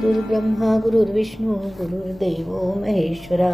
गुरुर्ब्रह्मा गुरुर्विष्णू गुरुर्देव महेश्वरा.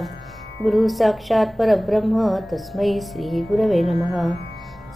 गुरु साक्षात परब्रह्म तस्मै श्री गुरवे नमः.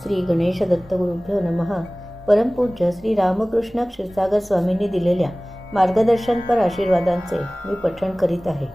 श्री गणेश दत्त गुरुभ्यो नमः. परमपूज्य श्री रामकृष्ण क्षीरसागर स्वामींनी दिलेल्या मार्गदर्शनपर आशीर्वादांचे मी पठण करीत आहे.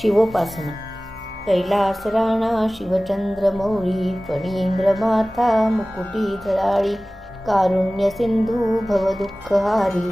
शिवोपासना. कैलास राणा शिवचंद्र मौळी फणींद्र माथा मुकुटी झळाळी कारुण्य सिंधू भवदुःखहारी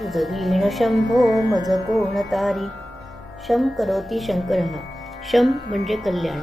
तुझ वीण शंभो मज कोण तारी? शम करोती शंकर शम म्हणजे कल्याण.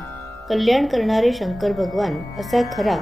कल्याण करणारे शंकर भगवान असा खरा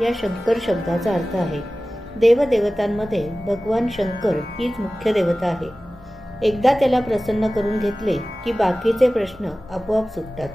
या शंकर शब्दाचा अर्थ आहे. देवदेवतांमध्ये भगवान शंकर हीच मुख्य देवता आहे. एकदा त्याला प्रसन्न करून घेतले की बाकीचे प्रश्न आपोआप सुटतात.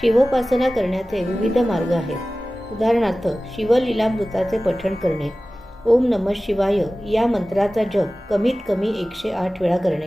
शिवोपासना करण्याचे विविध मार्ग आहेत. उदाहरणार्थ शिवलीलामृताचे पठण करणे. ओम नम शिवाय या मंत्राचा जप कमीत कमी एकशे आठ वेळा करणे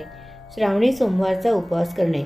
श्रावणी सोमवारचा उपवास करणे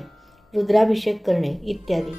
रुद्राभिषेक करणे इत्यादी.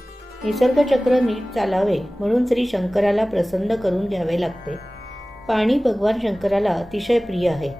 निसर्गचक्र नीट चालावे म्हणून श्री शंकराला प्रसन्न करून घ्यावे लागते. पाणी भगवान शंकराला अतिशय प्रिय आहे.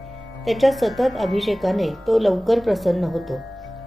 त्याच्या सतत अभिषेकाने तो लवकर प्रसन्न होतो.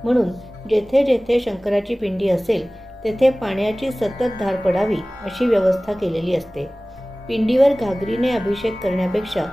म्हणून जेथे जेथे शंकराची पिंडी असेल तेथे पाण्याची सतत धार पडावी अशी व्यवस्था केलेली असते. पिंडीवर घागरीने अभिषेक करण्यापेक्षा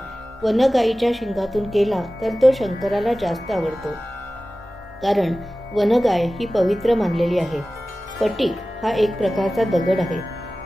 वनगाईच्या शिंगातून केला तर तो शंकराला जास्त आवडतो. कारण वनगाय ही पवित्र मानलेली आहे. स्फटिक हा एक प्रकारचा दगड आहे.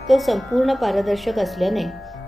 तो संपूर्ण पारदर्शक असल्याने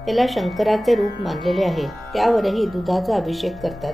त्याला शंकराचे रूप मानलेले आहे. त्यावरही दुधाचा अभिषेक करतात.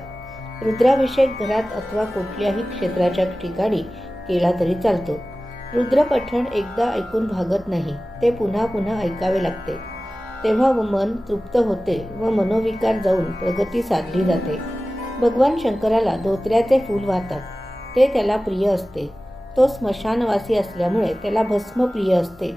रुद्राभिषेक घरात अथवा कुठल्याही क्षेत्राच्या ठिकाणी केला तरी चालतो. रुद्रपठण एकदा ऐकून भागत नाही. ते पुन्हा पुन्हा ऐकावे लागते. तेव्हा मन तृप्त होते व मनोविकार जाऊन प्रगती साधली जाते. भगवान शंकराला धोत्र्याचे फूल वाहतात. ते त्याला प्रिय असते. तो स्मशानवासी असल्यामुळे त्याला भस्म प्रिय असते.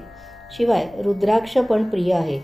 शिवाय रुद्राक्ष पण प्रिय आहे.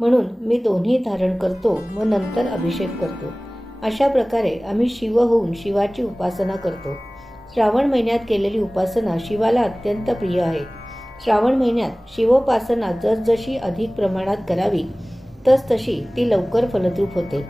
म्हणून मी दोन्ही धारण करतो व नंतर अभिषेक करतो. अशा प्रकारे आम्ही शिव होऊन शिवाची उपासना करतो. श्रावण महिन्यात केलेली उपासना शिवाला अत्यंत प्रिय आहे. श्रावण महिन्यात शिवोपासना जसजशी अधिक प्रमाणात करावी तस तशी ती लवकर फलद्रूप होते.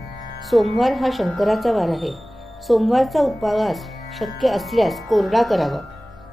सोमवार हा शंकराचा वार आहे. सोमवारचा उपवास शक्य असल्यास कोरडा करावा.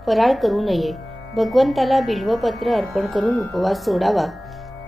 फराळ करू नये. भगवंताला बिल्वपत्र अर्पण करून उपवास सोडावा.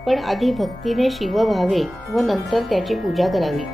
पण आधी भक्तीने शिव व्हावे व नंतर त्याची पूजा करावी.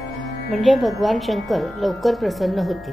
म्हणजे भगवान शंकर लवकर प्रसन्न होतील.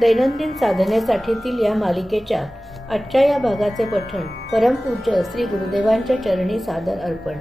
दैनंदिन साधनेसाठीतील या मालिकेच्या आजच्या या भागाचे पठण परमपूज्य श्री गुरुदेवांच्या चरणी सादर अर्पण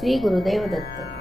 श्री गुरुदेव दत्त.